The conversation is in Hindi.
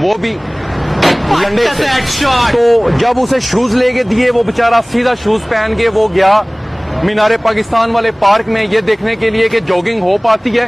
वो भी लंडे से। तो जब उसे शूज़ लेके दिए वो बेचारा सीधा शूज़ पहन के वो गया। मीनारे पाकिस्तान वाले पार्क में ये देखने के लिए कि जॉगिंग हो पाती है।